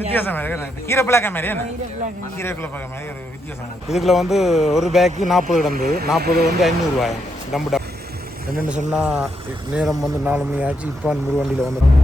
வித்தியாசம் இருக்கு. கீரை பிளாக்க மாதிரி என்ன? கீரை பிளாக்க மாதிரி ஒரு வித்தியாசம் இதுக்குள்ள வந்து ஒரு பேக்கு நாற்பது கிடந்தது நாற்பது வந்து ஐநூறுரூவாய் டம்பு டப் என்னென்னு சொன்னால் நேரம் வந்து நாலு மணி ஆச்சு. இப்போ முருவண்டியில் வந்துடும்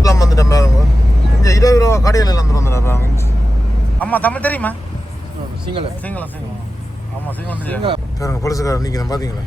எல்லாம் வந்துட்டேன் பாருங்க இங்கே இருபது ரூபா கடையில் எல்லாம் வந்துடும் பாருங்க அம்மா தமிழ் தெரியுமா? சிங்கள. சிங்களம் சிங்களம். ஆமாம் சிங்களம் தெரியும் பாருங்க பொலிசுக்காரர் நிற்கணும் பார்த்தீங்களா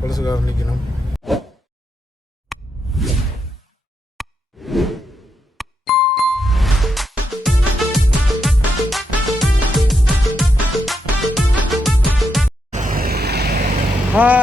பொலிசுக்காரர் நிற்கணும்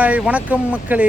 ஹாய் வணக்கம் மக்களே.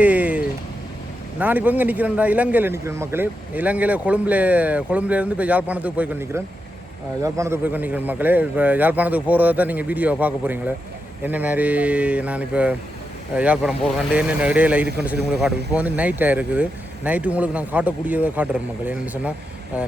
நான் இப்போ எங்கே நிற்கிறேன்டா இலங்கையில் நிற்கிறேன் மக்களே. இலங்கையில் கொழும்புல கொழும்புலேருந்து இப்போ யாழ்ப்பாணத்துக்கு போய் கொண்டிருக்கிறேன் அஹ் யாழ்ப்பாணத்துக்கு போய் கொண்டிருக்கிறேன் மக்களே. இப்போ யாழ்ப்பாணத்துக்கு போகிறத தான் நீங்கள் வீடியோவை பார்க்க போகிறீங்களே என்ன மாதிரி நான் இப்போ யாழ்ப்பாணம் போகிறேன் என்னென்ன இடையில இருக்குன்னு சொல்லி உங்களுக்கு காட்டுறேன் இப்போ வந்து நைட் ஆகிருக்குது நைட்டு உங்களுக்கு நான் காட்டக்கூடியதை காட்டுறேன் மக்கள். என்னென்னு சொன்னால்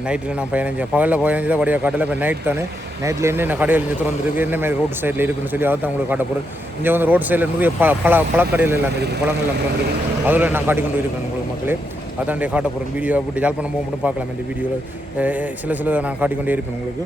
நைட்டில் நான் பதினஞ்சு பகலில் பதினஞ்சு தான் வழியாக காட்டில் இப்போ நைட் தானே. நைட்டில் என்னென்ன கடையில் இருந்து திறந்துருக்கு என்ன மாதிரி ரோடு சைடில் இருக்குன்னு சொல்லி அதை தான் உங்களுக்கு காட்ட போகிறேன் இங்கே வந்து ரோடு சைடில் நிறைய பல பல பழக்கடையில் எல்லாம் இருக்குது பழங்கள் எல்லாம் திறந்துருக்கு அதில் நான் காட்டிக்கொண்டு இருக்கேன் உங்களுக்கு மக்களே. அதான் காட்ட போகிறேன் வீடியோ அப்படி யாழ்ப்பாணம் போக மட்டும் பார்க்கலாம். இந்த வீடியோவில் சில சில நான் காட்டிக்கொண்டே இருப்பேன் உங்களுக்கு.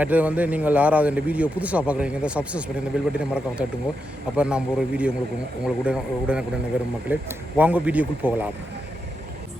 மற்றது வந்து நீங்கள் ஆறாவது இந்த வீடியோ புதுசாக பார்க்குறீங்க இந்த சப்ஸ்கிரைப் பண்ணி இந்த பெல் பட்டினை மறக்காம தட்டுங்க. அப்போ நான் ஒரு வீடியோ உங்களுக்கு உங்களுக்கு உடனே உடனே வரும் மக்களே. வாங்க வீடியோக்குள் போகலாம்.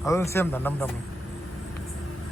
அதுவும் சேம் தான். நம்.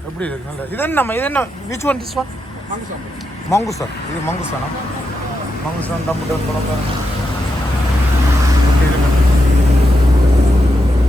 எப்படி இருக்கு? நல்ல இது என்ன இது என்ன? Which one this one mangosteen இது மங்குஸ்தானா மங்குஸ்தான் டம் டம் படம் பாருங்க. எப்படி இருக்கு?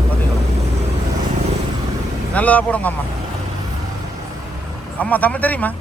பார்த்தீங்களா நல்லதா போடுங்க அம்மா. அம்மா தமிழ் தெரியுமா?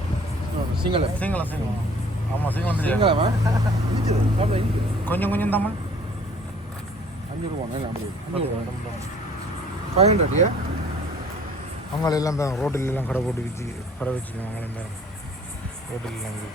சிங்கள. சிங்களம் சிங்களம் ஆமாம் சிங்களம் தெரியும் கொஞ்சம் கொஞ்சம் தமிழ். அஞ்சு ரூபா. ஃபைவ் ஹண்ட்ரட் அவங்களெல்லாம் அவங்கள எல்லாம் பேரும் கடை போட்டு வச்சு கடை வச்சுக்கணும் அவங்களையும் பேரும் ரோட்டில்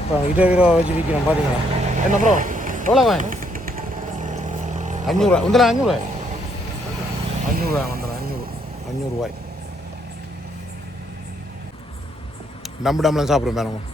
இப்போ இருபது ரூபா வச்சு விற்கிறோம் பார்த்தீங்களா என்ன ப்ரோ எவ்வளோ வாங்க அஞ்சூறுரூவா வந்துடலாம் அஞ்சூறுவா அஞ்சூறுரூவா வந்துடலாம் அஞ்சூறு. அஞ்சூறுரூவாய் நம்பு டம்புலாம் சாப்பிட்றோம் மேடம்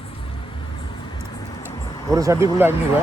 ஒரு சட்டிக்குள்ளே அஞ்சூறுரூவா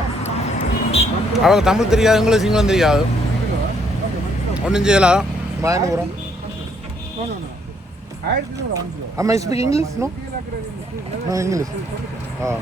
அவங்க தமிழ் தெரியாது சிங்களம் தெரியாது. ஒன்றும் செய்யலாம் வாங்கிட்டு போகிறோம் ஆயிரத்தி ரூபா வாங்கிக்கோ Am I speak English? No? No English. Oh.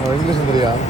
Oh, English தெரியாது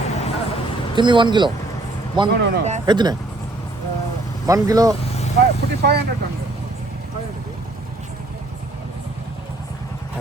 Give me one kilo. One. No, no, no. எத்தனை ஒன் கிலோ புட்டி ஃபைவ் ஹண்ட்ரட் வாங்க ஃபைவ் ஹண்ட்ரட்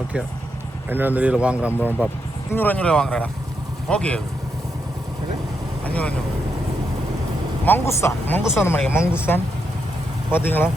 ஓகே என்ன தெரியல வாங்குறோம் அப்புறம் பார்ப்போம் அஞ்சூறு அஞ்சூறு வாங்குறேடா ஓகே அஞ்சூறு அஞ்சூறு மங்குஸ்தான் மங்குஸ்தான் பண்ணிக்க மங்குஸ்தான் பார்த்தீங்களா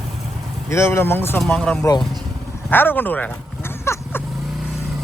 இதே விட மங்குஸ்தான் வாங்குறான் ப்ரோ யாரை கொண்டு வரேடா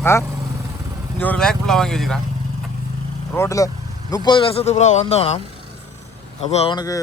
ஆ? இங்கே ஒரு பேக் ஃபுல்லாக வாங்கி வச்சுக்கிறேன். ரோட்டில் முப்பது வருஷத்துக்கு ப்ரோ வந்தவனா? அப்போ அவனுக்கு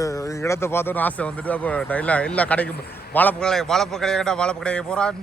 இடத்தை பார்த்தோன்னு ஆசை வந்துட்டு அப்போ எல்லா எல்லா கடைக்கும் வாழைப்பு கடை வாழைப்பு கடையை கேட்டால் வாழைப்பு கடையை போகிறான்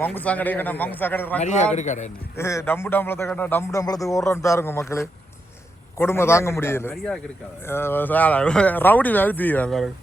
மங்குசா கடையை கேட்டால் மங்குசா கடை டம்பு டம்பளத்தை கேட்டால் டம்பு டம்பளத்துக்கு ஓடுறான்னு பாருங்க மக்களே. கொடுமை தாங்க முடியல. ரவுடி மாதிரி தெரியுதா பாருங்க.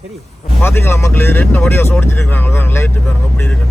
சரி பாத்தீங்களா மக்களே ரெண்டு வடியா சோடிச்சிட்டு இருக்காங்க பாருங்க லைட்டு பாருங்க அப்படி இருக்கு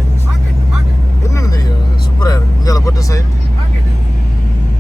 என்னன்னு தெரியும்? சூப்பரா இருக்கு. இங்கே கொட்ட சைடு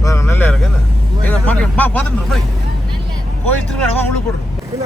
பாருங்க நல்லா இருக்கு என்ன?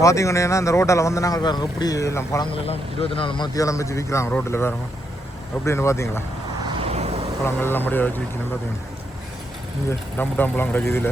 பார்த்தீங்கன்னா இந்த ரோட்டில் வந்து நாங்கள் பாருங்க எப்படி எல்லாம் பழங்கள் எல்லாம் இருபத்தி நாலு மணி தேலம் வச்சு விற்கிறாங்க ரோட்டில் பாருங்க. எப்படின்னு பார்த்தீங்களா பழங்கள் எல்லாம் முடிய வச்சு விற்கணும் பார்த்தீங்கன்னா இங்கே டம்பு டம்புலாம் கிடையாது இதில்.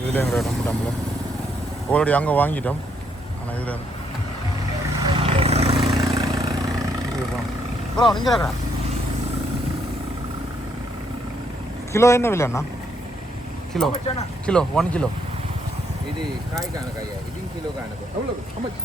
இதில் எங்களை டம்பு டம்புலாம். ஆல்ரெடி அங்கே வாங்கிட்டோம். ஆனால் இதில் ப்ரோ நீங்கள் கிலோ என்ன விலைண்ணா கிலோ கிலோ ஒன் கிலோ ఇది కాయ కానకాయ ఇది కిలో కానక எவ்வளவு அம்மச்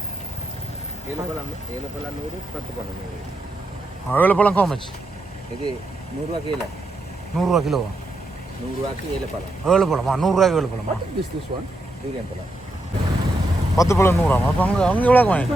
ఏలు పొలం ఏలు పొలం నూరు పత్తు పొలం నూరు எவ்வளோ பழம் கோமச் ఇది నూరు రూపాయకి ఏల நூறுரூவா கிலோவா నూరు రూపాయకి ఏల పొలం ஏழு பழமா நூறுரூவாய்க்கு ஏழு பழமா திஸ் திஸ் ஒன் దూరం పొలం பத்து பழம் நூறாமா அப்போ அங்கே அங்கே எவ்வளோ வாங்கி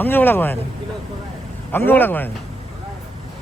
அங்கே எவ்வளோ வாங்கி அங்கே எவ்வளோ வாங்கி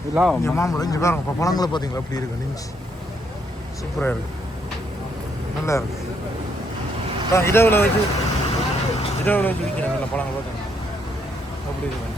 இல்லா இங்கே மாம்பழம் இங்கே பாருங்க இப்போ பழங்களை பார்த்தீங்களா? எப்படி இருக்கு? நீங்கள் சூப்பராக இருக்கு. நல்லா இருக்கு. அதான் இரவில் வச்சு இரவில் வச்சு விற்கிறேன் நல்ல பழங்கள் பார்த்தீங்க அப்படி இருக்கு?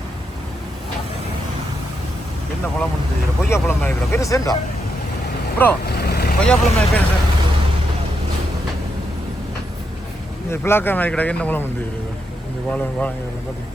என்ன பழம்னு தெரியல கொய்யா பழம் மேய்க்கிற பேர் சேண்டா ப்ரோ கொய்யா பழம் மேய்க்கிற சார் இந்த பிளாக்கா மேய்க்கிற என்ன பழம் வந்து இந்த வாழை வாழை பார்த்தீங்க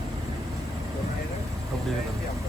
அப்படி இருக்கு?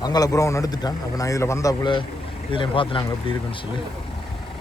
அங்கால ப்ரௌன் எடுத்துட்டேன். அப்போ நான் இதில் வந்தாப்புல இதுலேயும் பார்த்து நாங்கள் எப்படி இருக்குன்னு சொல்லி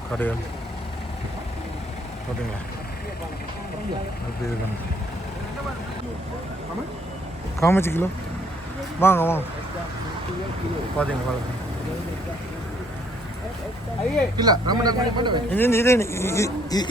கடைகள். பார்த்தீங்களா எப்படி இருக்குன்னு. காமிச்சு கிலோ. வாங்க வாங்க. பார்த்தீங்களா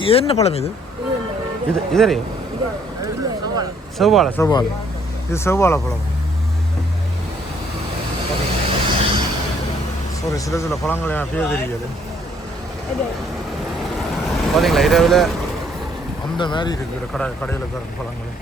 என்ன- பழம் இது? இது இதரே செவ்வாழை. செவ்வாழை. இது செவ்வாழை பழம். சாரி சில சில பழங்கள் எனக்கு பேர் தெரியாது பார்த்தீங்களா இரவில் அந்த மாதிரி இருக்குது கடை கடையில் இருக்கிற பழங்கள்.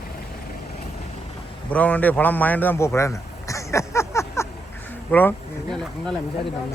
ப்ரோ வண்டிய பழம் வாங்கிட்டு தான் போகிறேன் ப்ரோ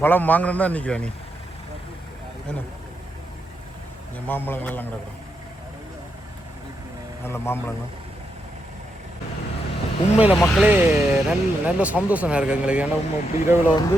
பழம் வாங்கணுன்னு தான் நிற்கிறேன் நீ. என்ன? என் மாம்பழங்கள் எல்லாம் கிடக்குறோம் நல்ல மாம்பழங்கள். உண்மையில் மக்களே நல்ல நல்ல சந்தோஷமாக இருக்குது எங்களுக்கு. ஏன்னா இப்படி இரவில் வந்து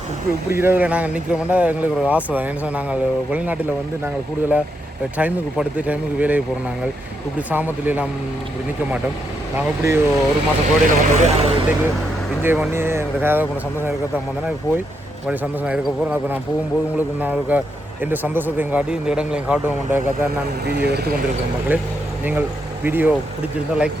இப்படி இப்படி இரவில் நாங்கள் நிற்கிறோம்னா எங்களுக்கு ஒரு ஆசை தான். ஏன்னா நாங்கள் வெளிநாட்டில் வந்து நாங்கள் கூடுதலாக டைமுக்கு படுத்து டைமுக்கு வேலைக்கு போகிறோம் நாங்கள். இப்படி சாமத்தில் எல்லாம் இப்படி நிற்க மாட்டோம். நாங்கள் இப்படி ஒரு மாதம் கோடையில் வந்தது நாங்கள் இன்றைக்கு என்ஜாய் பண்ணி எங்களுக்கு தேவை கொஞ்சம் சந்தோஷம் இருக்கிறதா வந்தோன்னா போய் மறுபடியும் சந்தோஷம் இருக்க போகிறோம் அப்போ நான் போகும்போது உங்களுக்கு நான் ஒரு எந்த சந்தோஷத்தையும் காட்டி இந்த இடங்களையும் காட்டுவோம்ன்ற தான் நான் வீடியோ எடுத்துக்கொண்டிருக்கேன் மக்களே. நீங்கள் வீடியோ பிடிச்சிருந்தா லைக்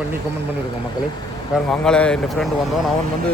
பண்ணி கமெண்ட் பண்ணியிருக்கோம் மக்களே. பாருங்க அங்கால என் ஃப்ரெண்டு வந்தோம். அவன் வந்து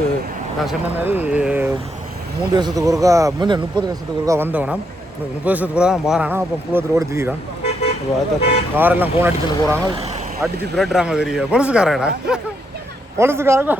நான் சொன்ன மாதிரி மூன்று வருஷத்துக்கு ஒருக்கா முந்தைய முப்பது வருஷத்துக்கு ஒருக்கா வந்தவனா முப்பது வருஷத்துக்கு ஒருக்கா வாரானா. அப்போ புலத்தில் ஓடி திரிகிறான் இப்போ காரெல்லாம் ஃபோன் அடிச்சுட்டு போகிறாங்க அடித்து திரட்டுறாங்க தெரியும் பொலிசுக்காரடா பொலிசுக்காரங்க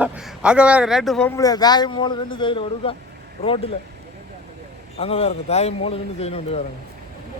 அங்கே வேற ரெண்டு பொம்பளை தாயம் மூலம் ரெண்டு சைடு ஒருக்கா ரோட்டில். அங்கே வேற இருக்கு. தாயம் மூலம் ரெண்டு சைடு வந்து வேறங்க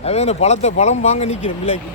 அதே இந்த பழத்தை பழம் வாங்க நிற்கிறேன் விலைக்கு.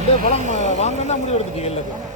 இந்த பழம் வாங்கன்னா முடிவு எடுத்துட்டீங்க எல்லாத்தையும்.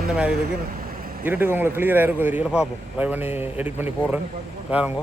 அந்த மாதிரி இருக்குது இருட்டுக்கு உங்களுக்கு கிளியராக இருக்கும் தெரியல பார்ப்போம் ட்ரை பண்ணி எடிட் பண்ணி போடுறேன். வேறங்கோ.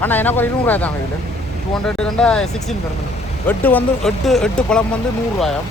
அண்ணா எனக்கு ஒரு இருநூறுவா தாங்க இதில் டூ ஹண்ட்ரட் கண்டா சிக்ஸ்டீன் தரணும் எட்டு வந்து எட்டு எட்டு பழம் வந்து நூறுரூவாயாம்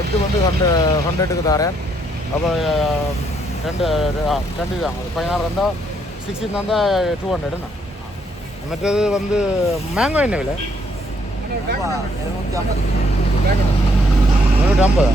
எட்டு வந்து ஹண்ட்ரட் ஹண்ட்ரட்டுக்கு தரேன். அப்போ ரெண்டு ஆ, ரெண்டு தான் பதினாறு இருந்தால் சிக்ஸ்டீன் தந்தால் டூ ஹண்ட்ரடுண்ணா மற்றது வந்து மேங்கோ என்ன விலை? முந்நூற்றி ஐம்பதா?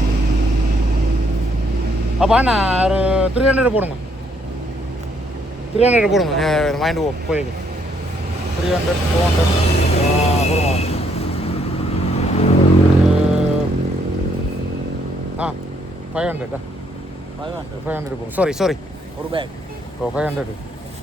அப்போ அண்ணா ஒரு த்ரீ ஹண்ட்ரட் போடுங்க. த்ரீ ஹண்ட்ரட் போடுங்க. மைண்டு போய் த்ரீ ஹண்ட்ரட் ஃபோர் ஹண்ட்ரட் போடுங்க. ஆ ஃபைவ் ஹண்ட்ரடா ஃபைவ் ஹண்ட்ரட் ஃபைவ் ஹண்ட்ரட் போகும் சாரி சாரி ஒரு pack oh five hundred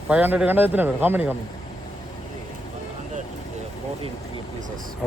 five hundred கண்டா எத்தனை பேர்? கம்பெனி கம்மி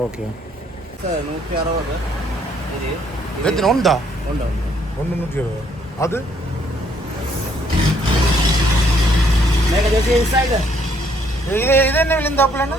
ஓகே நூற்றி அறுபது. எத்தனை? ஒன்றா உண்டு ஒன்று நூற்றி இருபது அது? இது இது என்ன விழுந்தாப்புலன்னா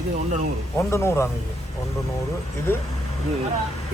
இது ஒன்று நூறு. ஒன்று நூறா இது ஒன்று நூறு. இது?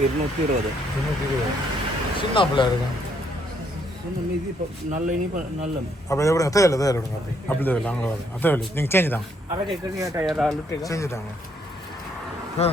இருநூற்றி இருபது. தொண்ணூற்றி இருபது. சின்ன பிள்ளை இருக்கு இது இப்போ நல்ல இனிப்பு நல்ல அப்போ இதை விடுங்க. தேவையில்லை தேவையில்லை விடுங்க அப்படி. அப்படி தேவையில்லை அங்கே வருது தேவையில்லை நீங்கள் சேஞ்சு தாங்க. அரை டயர் ஆளுட்டு செஞ்சு தாங்க.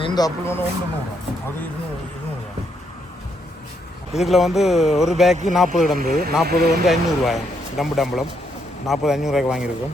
இந்த அப்பிள் வந்து ஒன்று நூறா. அது இருநூறு இதுக்குள்ள வந்து ஒரு பேக்கு நாற்பது கிடந்தது நாற்பது வந்து ஐநூறுரூவாயம் டம்பு டம்பளம். நாற்பது ஐநூறுரூவாய்க்கு வாங்கியிருக்கோம்.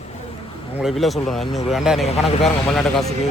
உங்களுக்கு விலை சொல்கிறேன் ஐநூறு. ரெண்டா நீங்கள் கணக்கு பாருங்கள் வெளிநாட்டு காசுக்கு.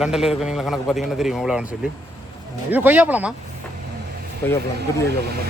லண்டனில் இருக்க நீங்கள் கணக்கு பார்த்தீங்கன்னா தெரியும் எவ்வளோன்னு சொல்லி. இது கொய்யாப்பழமா? கொய்யாப்பழம் பெரிய கொய்யாப்பழம்.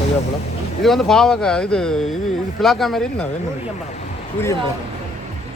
கொய்யாப்பழம். இது வந்து பாவக்காய் இது இது இது பிளாக்கா மாதிரி என்ன சூரியம்பழம்.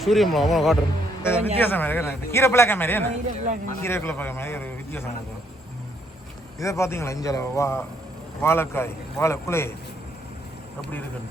சூரியம்பழம் அவ்வளோ காட்டுறேன். இது வித்தியாசம் இருக்கு கீரை பிளாக்கா மாதிரி என்ன? கீரை பிளாக்கா மாதிரி. ஒரு வித்தியாசம் இதை பார்த்தீங்களா இங்கே வா வாழைக்காய் வாழை குலை எப்படி இருக்குன்னு?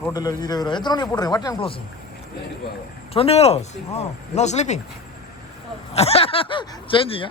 ரோட்டில் இருபது ரூபா. எத்தனை மணிக்கு போடுறீங்க? What time closing twenty hours no sleeping சேஞ்சிங்க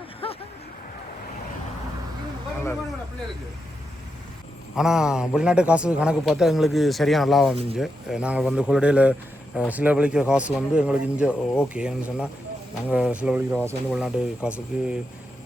ஆனால் வெளிநாட்டு காசு கணக்கு பார்த்தா எங்களுக்கு சரியாக நல்லா அமைஞ்சு. நாங்கள் வந்து ஹொலிடேயில் செலவழிக்கிற காசு வந்து எங்களுக்கு இங்கே ஓகே. ஏன்னு சொன்னால் நாங்கள் செலவழிக்கிற காசு வந்து வெளிநாட்டு காசுக்கு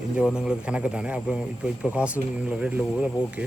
இங்கே வந்தவங்களுக்கு கணக்கு தானே. அப்போ இப்போ இப்போ காசு ரேட்டில் போகுது அப்போ ஓகே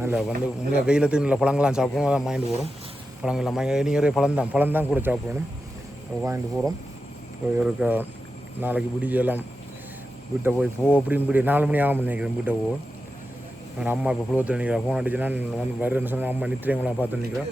நல்ல வந்து உங்களை வெயிலத்துக்கு நல்ல பழங்கள்லாம் சாப்பிடணும் அதான் வாங்கிட்டு போகிறோம் பழங்கள்லாம் வாங்கி நீங்கள் ஒரே பழம் தான் பழம் தான் கூட சாப்பிடணும். வாங்கிட்டு போகிறோம் இருக்க நாளைக்கு விடியெல்லாம் வீட்டை போய் போ அப்படின்னு இப்படி நாலு மணி ஆகும் நினைக்கிறேன் வீட்டை போ. அம்மா இப்போ புழுவத்தில் நிற்கிறேன் ஃபோன் அடிச்சுன்னா வந்து வருன்னு சொன்னால் அம்மா நித்திரைங்களாம் பார்த்து நிற்கிறேன்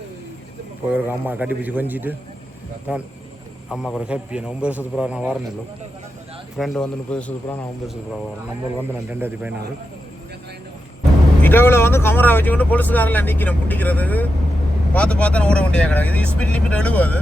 போய் ஒரு அம்மா கட்டி பிடிச்சி கொஞ்சிட்டு தான் அம்மா கூட ஹாப்பி ஒன்பது வருஷத்துக்கு பிறகு நான் வாரணும் இல்லை ஃப்ரெண்டு வந்து முப்பது வருஷத்துக்கு நான் ஐம்பது வருஷத்துக்கு வரும். நம்மளுக்கு வந்து நான் ரெண்டாயிரத்தி பதினாறு. இடவில் வந்து கமரா வச்சுக்கிட்டு போலீஸ்காரில் நிற்கிறோம் பிடிக்கிறதுக்கு பார்த்து பார்த்து நான் ஓட வேண்டிய கிடக்கு. இது ஸ்பீட் லிமிட் எழுபது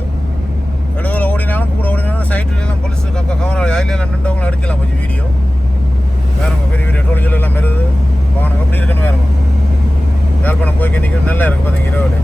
எழுபதில் ஓடினாலும் கூட ஓடினாலும் சைட்டில் எல்லாம் போலீஸ் கமரா அதில் நின்றவங்களும் அடிக்கலாம் கொஞ்சம் வீடியோ வேறு பெரிய பெரிய டோல்கள் எல்லாம் வருது. வாகனம் எப்படி இருக்குன்னு வேறு யாழ்ப்பாணம் போய் நிற்கிறது நல்லா இருக்கு பார்த்தீங்க இரவு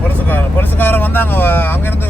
போலீஸுக்காரன் போலீஸுக்காரன் வந்து அங்கே அங்கேருந்து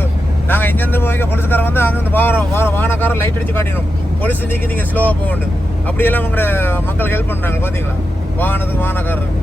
நாங்கள் இங்கேருந்து போய் போலீஸுக்காரன் வந்து அங்கேருந்து வாரம் வாரம் வானக்காரன் லைட் அடிச்சு காட்டினோம் போலீஸ் நீக்கி நீங்கள் ஸ்லோவாக போகணும். அப்படியெல்லாம் உங்களோட மக்கள் ஹெல்ப் பண்ணுறாங்க பார்த்தீங்களா வாகனத்துக்கு வானக்காரர்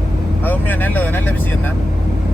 அது உண்மையாக நல்ல நல்ல விஷயம் தான்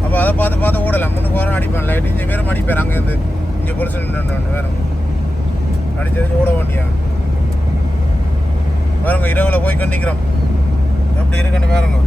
அப்போ அதை பார்த்து பார்த்து ஓடலாம். முன்னுக்கு வாரம் அடிப்பேன். லைட் இங்கே பேரும் அடிப்பார். அங்கேருந்து இங்கே போலீஸ் நின்று வேற அடிச்சது ஓட வேண்டியா பாருங்க இரவில் போய் கண்டிக்கிறோம். அப்படி இருக்குன்னு பாருங்க.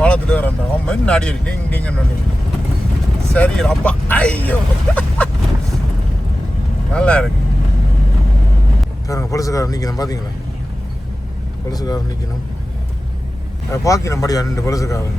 பாலத்துல வரேன் அவன் மென் அடி அடி டிங் சரி அப்பா. ஐயோ. நல்லா இருக்கு. பாருங்க பொலிசுக்காரர் நிற்கணும் பார்த்தீங்களா பொலிசுக்காரர் நிற்கணும் பார்க்கணும் படியா ரெண்டு பொலிசுக்காரர்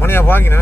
மணியா பாக்கினா?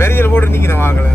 பெரியல் போட்டு நிற்கிறேன் வாங்கல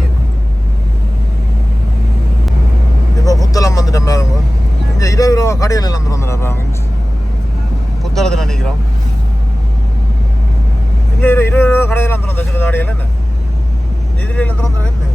இப்போ புத்தளம் வந்துட்டேன் பாருங்க. இங்கே இருபது ரூபா கடையில் வந்துட்டு வந்துடும் பாருங்க புத்தளத்தில் நிற்கிறோம் இங்கே இரு இருபது ரூபா கடையில் வந்துடும் சில கடையில் என்ன இதில் எல்லாம் திறந்துடும் என்ன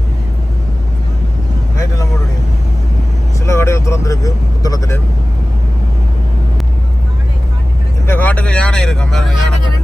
நைட்டெல்லாம் போட்டு சில கடைகள் திறந்துருக்கு புத்தளத்திலே இந்த காட்டுக்கு யானை இருக்கா பாருங்க யானை காடு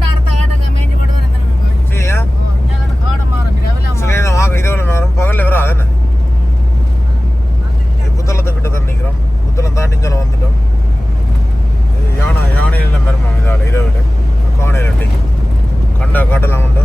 சரியா சில நேரம் வாங்க இரவு நேரம் பகலில் வரும் அதென்ன புத்தளத்துக்கிட்ட தான் நிற்கிறோம் புத்தளம் தாண்டி இங்கே வந்துட்டோம் இது யானை யானையில் மருமா இதால் இரவில் காணையில் அன்னைக்கு கண்டா காட்டலாம் உண்டு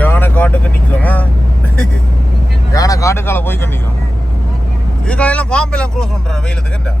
யானை காட்டுக்கு நிற்கிறோமா யானை காட்டுக்கால போய் நிற்கிறோம் இதுக்காலையெல்லாம் பாம்பெல்லாம் க்ரோஸ் பண்ணுறேன் வெயிலத்துக்கு என்ன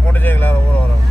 மூட்டை ஜெயிக்கல ஊர் வரும்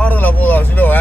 ஆறுதலா போதா சிலோவை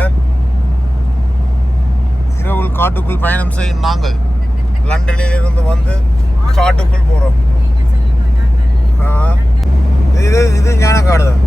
இரவில் காட்டுக்குள் பயணம் செய்யும் நாங்கள். லண்டனில் இருந்து வந்து காட்டுக்குள் போகிறோம் இது இது ஞானக்காடு தான்.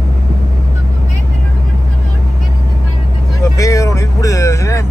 உங்க பேரோட இப்படி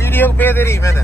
வீடியோக்கு பேர் தெரியும் என்ன?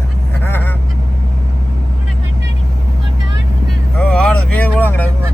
ஓ ஆடு பேர் கூட கிடக்கு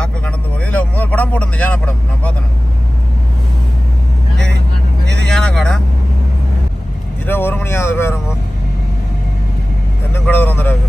ஆக்கள் நடந்து போகுது. இதில் முதல் படம் போட்டிருந்தேன் ஞான படம் நான் பார்த்தேன். இது- இது ஞானக்காடா? இதோ ஒரு மணி ஆகுது பேருங்க இன்னும் கடை திறந்துடாது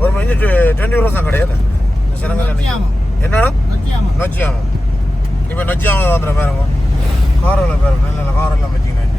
ஒரு மணி டுவெண்ட்டி ருபீஸ் தான் கிடையாது என்னடா? நொச்சியாமம். இப்போ நொச்சியாமம் வந்துடும் பேருங்க காரில் பேருங்க இல்லை இல்லை காரெல்லாம் வச்சுக்கணும்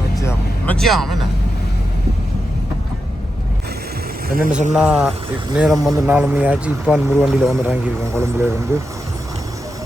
நொச்சியாமம். நொச்சியாமம் என்ன? என்னென்னு சொன்னால் நேரம் வந்து நாலு மணி ஆச்சு. இப்பான் முருவண்டியில் வந்து இறங்கியிருக்கோம் கொழும்புல இருந்து.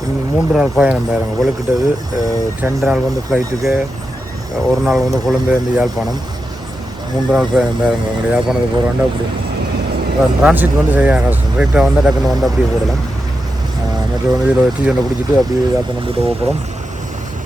இன்னும் மூன்று நாள் பயணம் பேருங்க விளக்கிட்டது அஹ், ரெண்டு நாள் வந்து ஃப்ளைட்டுக்கு ஒரு நாள் வந்து கொழும்புலேருந்து யாழ்ப்பாணம் மூன்று நாள் பயணம் எங்களுடைய யாழ்ப்பாணத்துக்கு போகிறோண்டா அப்படி டிரான்சிட் வந்து சரியாக கஷ்டம் டிரெக்டாக வந்து டக்குன்னு வந்து அப்படியே போடலாம். மற்ற வந்து இதில் டீ ஒன்றை குடிச்சிட்டு அப்படியே யாழ்ப்பாணம் போயிட்டு போகிறோம்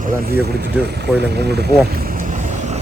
அதான் டீயை குடிச்சிட்டு கோயிலை கும்பிட்டு போவோம்.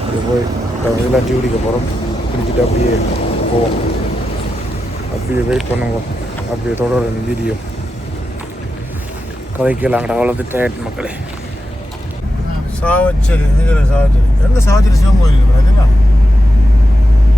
அப்படியே போய் இதெல்லாம் டீ குடிக்க போகிறோம் குடிச்சிட்டு அப்படியே போவோம். அப்படியே வெயிட் பண்ணுவோம். அப்படியே தொடரும் வீடியோ கதைக்கலாங்கடா அவ்வளோது டயர்ட் மக்களே. சாவச்சேரி எங்கே சாவச்சேரி எங்கே சாவச்சேரி சிவன் கோயில் இருக்குது பார்த்தீங்களா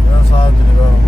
இதான் சாவச்சேரி வேணும்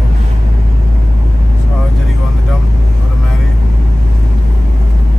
சாவச்சேரிக்கு வந்துட்டோம் ஒரு மாதிரி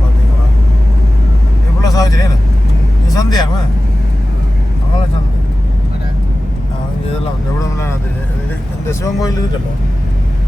பார்த்தீங்களா இவ்வளோ சாவச்சேரி என்ன இது சந்தையாங்க அங்கெல்லாம் சந்தை ஆ, இங்க இதெல்லாம் இந்த விடமெல்லாம் அது இது- இந்த சிவன் கோயில் இருக்குல்ல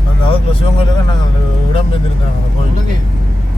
அந்த அதுக்குள்ள சிவன் கோயிலுக்கு நாங்கள் அந்த இடம் பெற்றிருந்தாங்க அந்த கோயில்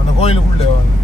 அந்த கோயிலுக்குள்ளே வாங்க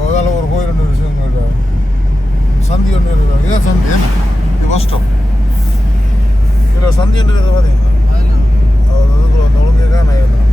அதால ஒரு கோயில் ஒன்று இருக்கு சிவன் கோயில் சந்தி ஒன்று இருக்கு இதான் சந்தி இது கஷ்டம் இதில் சந்தி ஒன்று இருக்குது பார்த்தீங்களா அது அதுக்குள்ள அந்த ஒழுங்காக நான் இருந்தேன்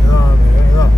இதான் இதான்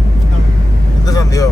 இந்த சந்தியோ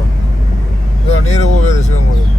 இதான் நீர் வேறு சிவன் கோயில்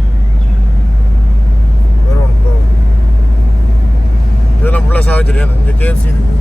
வேறு ஒன்று போகும் இதெல்லாம் ஃபுல்லாக சாவச்சரியா இங்கே கேஎஃப்சி இருக்கு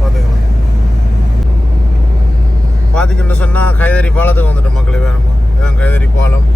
பார்த்தீங்களா பார்த்தீங்கன்னு சொன்னால் கைதறி பாலத்துக்கு வந்துட்டோம் மக்களே வேணுமா இதான் கைதறி பாலம்.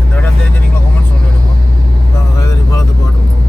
இந்த இடம் தெரிஞ்சு நீங்களும் கமெண்ட் சொல்லிடுங்க நாங்கள் கைதறி பாலத்துக்கு பாட்டுருக்கோம்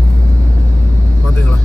பார்த்தீங்களா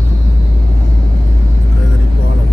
கைதறி பாலம்.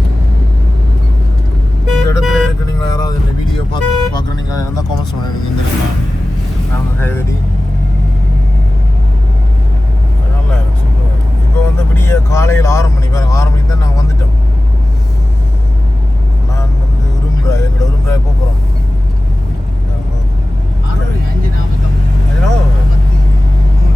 இந்த இடத்துல இருக்கு நீங்கள் யாராவது இந்த வீடியோ பார்த்து பார்க்குற நீங்கள் இருந்தால் கமெண்ட்ஸ் பண்ணிடுங்க இந்த நாங்கள் கைதறி இப்போ வந்து விடிய காலையில் ஆறு மணி வேறு ஆறு மணி தான் நான் வந்துட்டோம். நான் வந்து உரும்புராய் எங்களோட உரும்புராய் போகிறோம்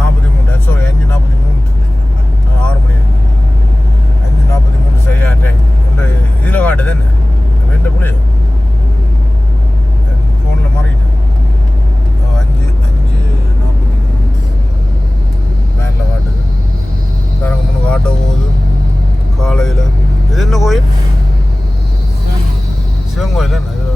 நாற்பத்தி மூணு. சாரி அஞ்சு நாற்பத்தி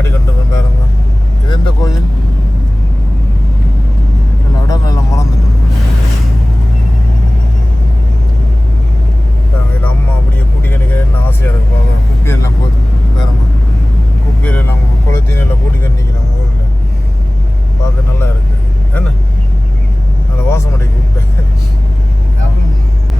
மாடி கண்டுப்பேன் பாருங்க இது எந்த கோயில்? இல்லை இடம் நல்லா மறந்துட்டேன் இதில் அம்மா அப்படியே கூட்டி கணிக்கிறேன்னு ஆசையாக இருக்கு பார்க்க குப்பியெல்லாம் போது வேறம்மா குப்பியில் நம்ம குளத்தினில் கூட்டி கண்டிக்கிறோம் ஊரில். பார்க்க நல்லா இருக்கு. என்ன? நல்ல வாசம் அடி கூப்பிட்டு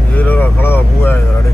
இதில் ஒரு கலவா பூவாக அடி.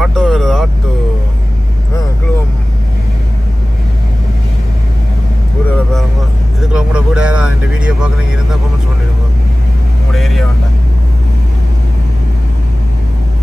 ஆட்டோ வருது ஆட்டோ. கிலோம் கூட வேலை பாருங்க. இதுக்குள்ள உங்களோட கூட ஏதாவது இந்த வீடியோ பார்க்குறீங்க இருந்தால் கமெண்ட்ஸ் பண்ணிடுங்க. உங்களோட ஏரியா வேண்டாம்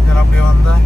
இதில் அப்படியே வந்தால்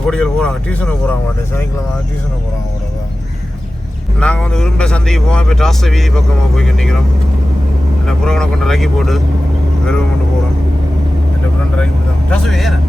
மூன்று கொடிகள் போகிறாங்க டியூஷனுக்கு போகிறாங்க மாட்டேன் சனிக்கிழமை டியூஷனுக்கு போகிறாங்க அவ்வளோதான் நாங்கள் வந்து விரும்ப சந்தைக்கு போவோம் இப்போ டாஸ்ட வீதி பக்கமாக போய் நிற்கிறோம் என்ன புறவனை கொண்டு ரகி போட்டு வெறும் கொண்டு போகிறோம் என்ன ஃப்ரெண்ட் ரகி போட்டு தான் டாஸ்ட வீதி ஏன்னா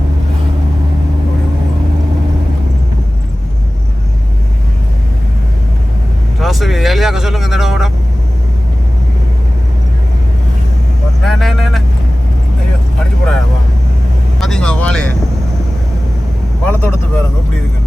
டாஸ்ட வீதி. ஏழியாக்க சொல்லுங்க இந்த இடம் மேடம் நே நே நே ஐயோ அடிச்சு போடாயா வா பார்த்தீங்களா வாழைய வாழைத்தோட்டத்து பாருங்க எப்படி இருக்கு?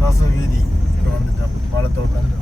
ராச வீதி இப்போ வந்துட்டோம் வாழைத்தோட்டம்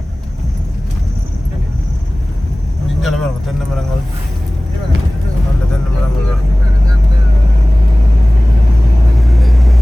நெஞ்சல மரம் தென்னை மரங்கள் நல்ல தென்னை மரங்கள் வரும்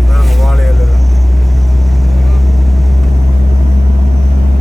பாருங்க வாழை எல்லாம்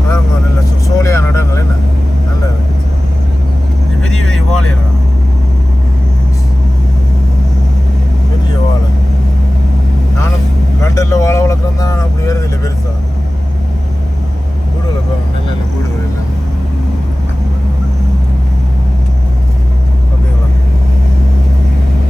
பாருங்க நல்ல சோ- சோலையான இடங்கள் என்ன நல்ல இது பெரிய பெரிய வாழை இடம் பெரிய வாழை நானும் லண்டனில் வாழை வளர்க்குறேன் தான் நான் அப்படி வருது இல்லை பெருசா வீடுகளை பாருங்க நல்ல நல்ல வீடுகள் எல்லாம் பார்த்தீங்களா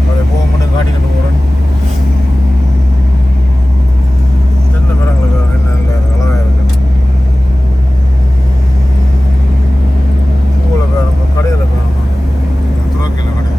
அதை போக மட்டும் காட்டிக்கிட்டு போகிறேன் தென்னை மரங்களுக்கு என்ன நல்ல அழகாக இருக்கு பூவில் பாருங்க கடையில் பாருங்க துறக்கையில் கடை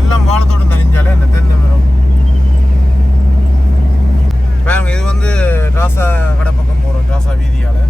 எல்லாம் வாழைத்தோட்டம் தனிஞ்சாலே இந்த தென்னை மரம் பாருங்க இது வந்து ராசா கடை பக்கம் போகிறோம் ராசா வீதியால்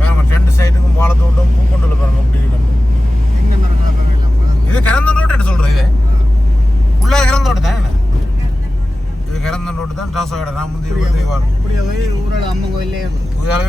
பாருங்க ரெண்டு சைடுக்கும் வாழைத்தோட்டம் பூக்கொண்டில் பாருங்க அப்படி இருக்கு இது கிறந்த ரோட்டு சொல்கிறேன் இது உள்ள கிறந்த ரோட்டு தான் இது கிறந்த ரோட்டு தான் ராசா கடை நான் முந்தைய வந்து வரும் புதியாகவே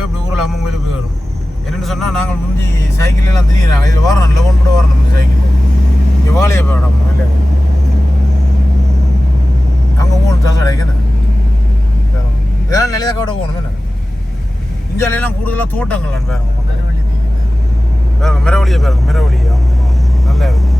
இப்படி ஊரில் அம்மன் கோயிலுக்கு போய் வரும் என்னென்னு சொன்னால் நாங்கள் முந்தி சைக்கிள் எல்லாம் திரியிறாங்க இதில் வரணும் லெவன் கூட வரணும் முந்தி சைக்கிள் இங்கே வாழைய போயிடும் இல்லை அங்கே போகணும் ராசா கடைக்கு என்ன இதெல்லாம் நிலையாக கூட போகணும் என்ன இஞ்சாலையெல்லாம் கூடுதலாக தோட்டங்கள் நான் பாருங்க பாருங்க மிரவழியை பாருங்க மிரவழியை நல்லா இருக்கு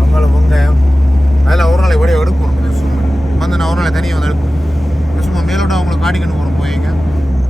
அவங்கள வெங்காயம் அதில் ஒரு நாளைக்கு வடியாக எடுக்கணும் சும்மா வந்து நான் ஒரு நாளைக்கு தனியாக வந்து எடுப்பேன் நான் சும்மா மேலோட அவங்களை காட்டிக்கணும் போகிறோம் போய்ங்க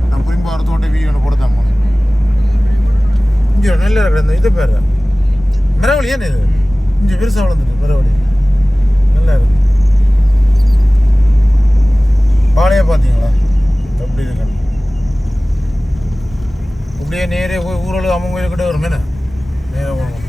நான் புரிம்பா ஒரு தோட்ட வீடியோ ஒன்று போட்டு தான் போனேன் இங்கே நெல்ல இருக்கிற இந்த இது பேர் மரவழி ஏன் இது இங்கே பெருசாக வளர்ந்துட்டு மரவழி நல்லா இருக்கு பாலையை பார்த்தீங்களா எப்படி இருக்கு அப்படியே நேரே போய் ஊரில் அம்மன் கோயிலுக்கிட்ட வரும் நேராக போகணும்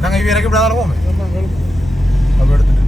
நாங்கள் இவ இறக்கி விடாத போமே அப்போ எடுத்துட்டு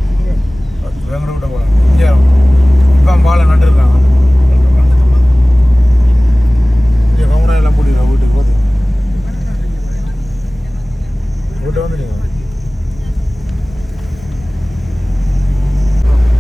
வேங்கட விட்ட போகலாம் இங்கே இப்போ பாலை நட்டுருக்காங்க இங்கே எல்லாம் போட்டுக்கிறோம் வீட்டுக்கு போது. வீட்டை வந்துட்டீங்க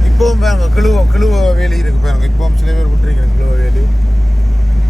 இப்போவும் பாருங்க கிழுவ கிழுவ வேலி இருக்கு பாருங்க. இப்போவும் சில பேர் விட்டுருக்கிறேன் கிழுவ வேலி.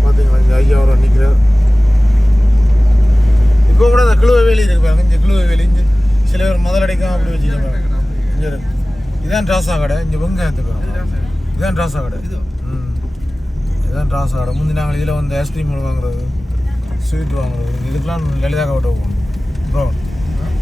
பார்த்தீங்களா இந்த ஐயா அவர் நிற்கிறார் இப்போ கூட அந்த கிழுவ வேலி இருக்கு பாருங்க இந்த கிழுவ வேலி இங்கே சில பேர் முதலடைக்காம அப்படி வச்சுக்கிறாங்க இங்கே இருக்கு. இதான் ராசா கடை இங்கே வெங்காயத்து பாருங்க இதான் ராசா கடை. ம். இதான் ட்ராஸ் கடை முந்தி நாங்கள் இதில் வந்து ஐஸ்கிரீம் வாங்குறது ஸ்வீட் வாங்குறது. இதுக்கெல்லாம் லலிதா கவட்டை போகணும். ப்ரோ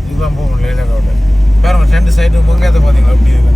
இதுக்கெல்லாம் போகணும் லலிதா கவட்டை பாருங்க ரெண்டு சைடு வெங்காயத்தை பார்த்தீங்களா? அப்படி இருக்கு?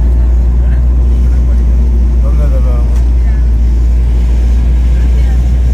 வெங்காயத்தை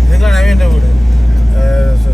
இதுக்கெலாம் நவீன வீடு.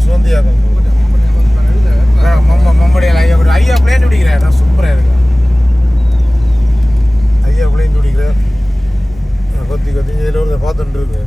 சுவந்தியாக்கம் மம்ம மம்மடியால் ஐயா கூட ஐயா பிளேன் பிடிக்கிறார். நான் சூப்பராக இருக்கேன் ஐயா பிளேன் பிடிக்கிறார். கொத்தி கொத்தி இதில் ஒரு பார்த்துட்டு இருக்கு.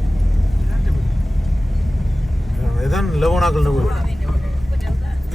இதான் லெவனாக்கள் வீடு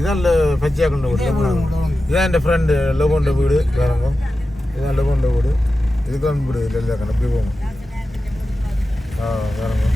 இதான் பச்சையாக்கள் வீடு இதான் என் ஃப்ரெண்டு லெவன்ட வீடு வேறங்க. இதான் லெவன்ட வீடு. இதுதான் வீடு லலிதாக்கன் அப்படி போகும் ஆ வேறங்க.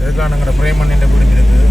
இதுக்கெல்லாம் நாங்கள் பிரேமன் வீடு இருக்குது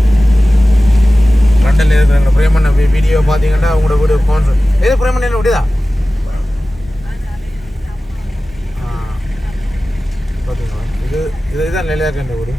லண்டனில் இருக்கிற பிரேமன் வீடியோ பார்த்தீங்கன்னா அவங்களோட வீடு கான்சர்ட் எது பிரேமன் வீடுதா ஆ பார்த்தீங்களா? இது இது இதுதான் லலிதாக்கன் வீடு.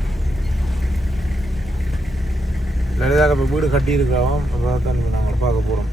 லலிதாக இப்போ வீடு கட்டியிருக்கிறோம். அப்போ தான் நாங்கள் பார்க்க போகிறோம்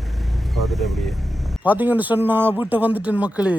பார்த்துட்டு அப்படியே. பார்த்தீங்கன்னு சொன்னால் வீட்டை வந்துட்டேன் மக்களே.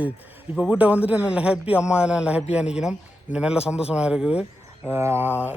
இப்போ வீட்டை வந்துட்டு நல்ல ஹாப்பி அம்மா எல்லாம் நல்லா ஹாப்பியாக நிற்கணும் இன்னும் நல்ல சந்தோஷமாக இருக்குது.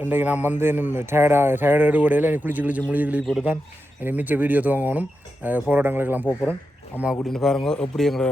இன்றைக்கி நான் வந்து இன்னும் டயர்டாக டயர்டு எடுபடையில். எனக்கு குளிச்சு குளிச்சு முழுகி குளி போட்டு தான் எனக்கு மிச்ச வீடியோ துவங்கணும். போராட்டங்களுக்கெல்லாம் போகிறேன் அம்மா கூட்டின்னு பாருங்க எப்படி எங்களை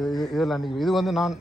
இது- இதெல்லாம் இது வந்து நான்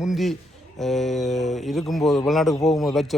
முந்தி இருக்கும்போது வெளிநாட்டுக்கு போகும்போது வச்ச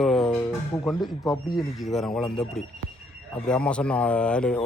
பூ கொண்டு இப்போ அப்படியே நிற்கிது வேற வளர்ந்து அப்படி. அப்படி அம்மா சொன்னால் அதில்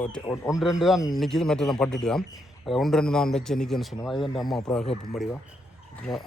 ஒன்று ரெண்டு தான் நிற்கிது மற்றெல்லாம் பட்டுட்டு தான். ஒன்று ரெண்டு தான் வச்சு நிற்குன்னு சொன்னோம் இது என் அம்மா அப்புறம் கேட்ப முடியும்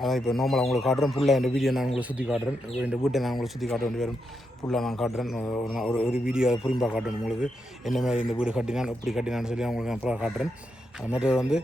அதான் இப்போ நார்மலாக உங்களுக்கு காட்டுறேன் ஃபுல்லாக இந்த வீடியோ நான் உங்களை சுற்றி காட்டுறேன் என் வீட்டை நான் உங்களை சுற்றி காட்ட வேண்டிய வரும் ஃபுல்லாக நான் காட்டுறேன் ஒரு ஒரு ஒரு வீடியோ புரிம்பாக காட்டணும் உங்களுக்கு. என்ன மாதிரி இந்த வீடு கட்டினான் எப்படி கட்டினான்னு சொல்லி உங்களுக்கு நான் அப்புறம் காட்டுறேன். அது மாதிரி வந்து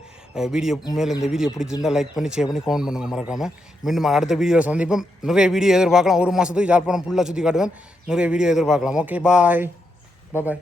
வீடியோ மேலே இந்த வீடியோ பிடிச்சிருந்தா லைக் பண்ணி ஷேர் பண்ணி கமெண்ட் பண்ணுங்கள் மறக்காமல் மீண்டும் அடுத்த வீடியோவில் சந்திப்போம். நிறைய வீடியோ எதிர்பார்க்கலாம். ஒரு மாதத்துக்கு யாழ்ப்பாணம் ஃபுல்லாக சுற்றி காட்டுவேன். நிறைய வீடியோ எதிர்பார்க்கலாம். ஓகே பாய் பாய்